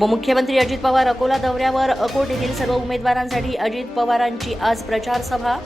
उपमुख्यमंत्री अजित पवार अकोला दौऱ्यावर अकोट येथील सर्व उमेदवारांसाठी अजित पवारांची आज प्रचार सभा.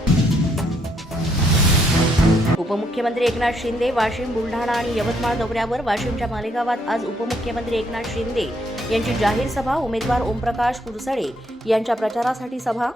उपमुख्यमंत्री एकनाथ शिंदे वाशिम बुलढाणा आणि यवतमाळ दौऱ्यावर वाशिमच्या मालेगावात आज उपमुख्यमंत्री एकनाथ शिंदे यांची जाहीर सभा. उमेदवार ओमप्रकाश कुरसडे यांच्या प्रचारासाठी सभा.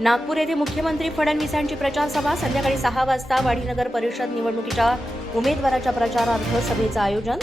नागपूर येथे मुख्यमंत्री फडणवीसांची प्रचार सभा. संध्याकाळी सहा वाजता वाढीनगर परिषद निवडणुकीच्या उमेदवाराच्या प्रचारार्थ सभेचं आयोजन.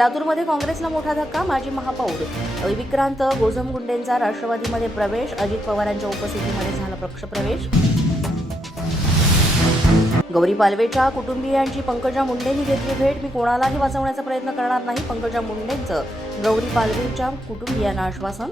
लातूरमध्ये काँग्रेसला मोठा धक्का माजी महापौर विक्रांत गोजमगुंडेंचा राष्ट्रवादीमध्ये प्रवेश अजित पवारांच्या उपस्थितीमध्ये झाला पक्षप्रवेश. गौरी पालवेच्या कुटुंबियांची पंकजा मुंडेंनी घेतली भेट. मी कोणालाही वाचवण्याचा प्रयत्न करणार नाही पंकजा मुंडेंचं गौरी पालवेच्या कुटुंबियांना आश्वासन.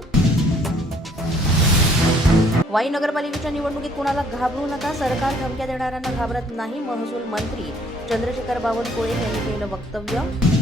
वाई नगरपालिकेच्या निवडणुकीत कुणाला घाबरू नका सरकार धमक्या देणाऱ्यांना घाबरत नाही महसूल मंत्री चंद्रशेखर बावनकुळे यांनी केलं वक्तव्य.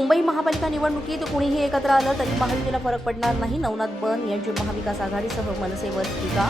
मुंबई महापालिका निवडणुकीत कुणीही एकत्र आलं तरी महायुतीला फरक पडणार नाही. नवनाथ बन यांची महाविकास आघाडीसह मनसेवर टीका.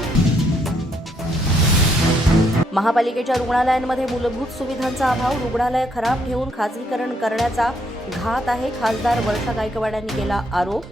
महापालिकेच्या रुग्णालयांमध्ये मूलभूत सुविधांचा अभाव रुग्णालय खराब घेऊन खाजगीकरण करण्याचा घात आहे. खासदार वर्षा गायकवाड यांनी केला आरोप.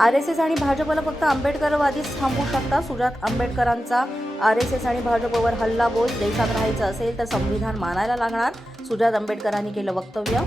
आर एस एस आणि भाजपला फक्त आंबेडकरवादीच थांबवू शकता. सुजात आंबेडकरांचा आर एस एस आणि भाजपवर हल्ला बोल देशात राहायचं असेल तर संविधान मानायला लागणार. सुजात आंबेडकरांनी केलं वक्तव्य.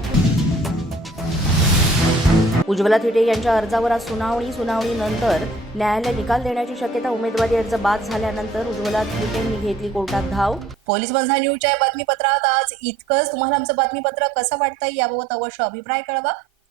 उज्ज्वला थिटे यांच्या अर्जावर आज सुनावणी. सुनावणीनंतर न्यायालय निकाल देण्याची शक्यता उमेदवारी अर्ज बाद झाल्यानंतर उज्ज्वला थिटेंनी घेतली कोर्टात धाव. पोलीस बंधा न्यूजच्या बातमीपत्रात आज इतकंच. तुम्हाला आमचं बातमीपत्र कसं वाटतंय याबाबत अवश्य अभिप्राय कळवा.